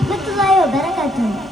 റഹ്മത്തുള്ളായ ഉപരക്കത്തുണ്ട്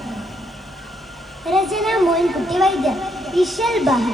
രചന മോയിൻകുട്ടി വൈദ്യ ഇഷൽ ബഹ.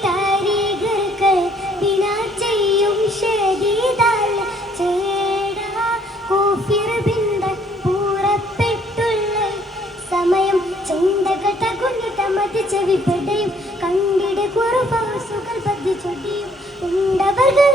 ചേർന്നീട്ടരികൾ പിണ ചെയ്യും കൂഫിർ സമയം ചെവി കണ്ടിട കുറവ് സുഖം പദ്ധതി ചൊട്ടിയും ഉണ്ടവർകൾ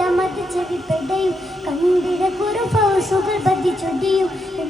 തമത് ചെവിപ്പെടയും കണ്ടിട കുറുഫൗസുകൾ പതിച്ചൊടിയും.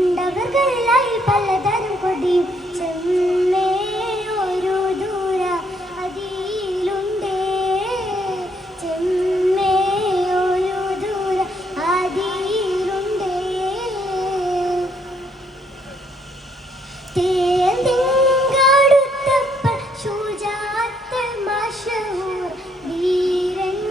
ഉണ്ടവർകളായി പലത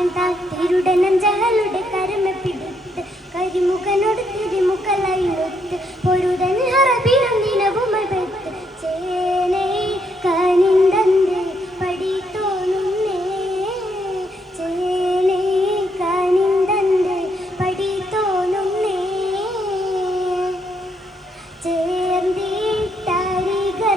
അവൻ താഴ്ത്തിരുടെ നഞ്ചകളുടെ കരമ പിടിത്ത് കരിമുഖനോട് തിരിമുഖലൈ ഒത്ത് പൊരുതൻ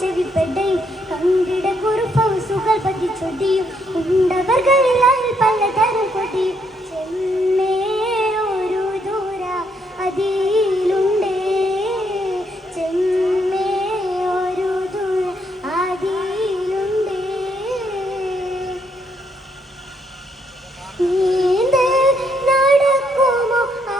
செவிப்பெட்டையும் கண்டிட ஒரு பவுசுகள் பற்றி சொட்டியும் உண்டவர்கள் பல தரும் கொட்டியும்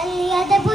I niye de bu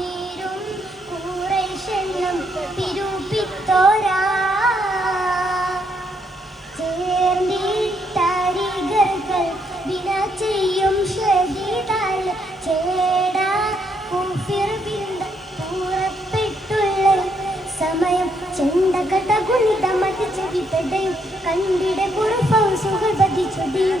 കണ്ടിട കുറുപ്പൗസുകൾ പതിച്ചൊടിയും.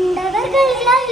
ഉണ്ടവർ കഴിഞ്ഞാൽ